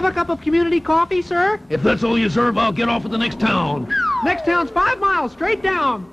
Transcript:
have a cup of community coffee, sir? If that's all you serve, I'll get off at the next town. Next town's five miles straight down.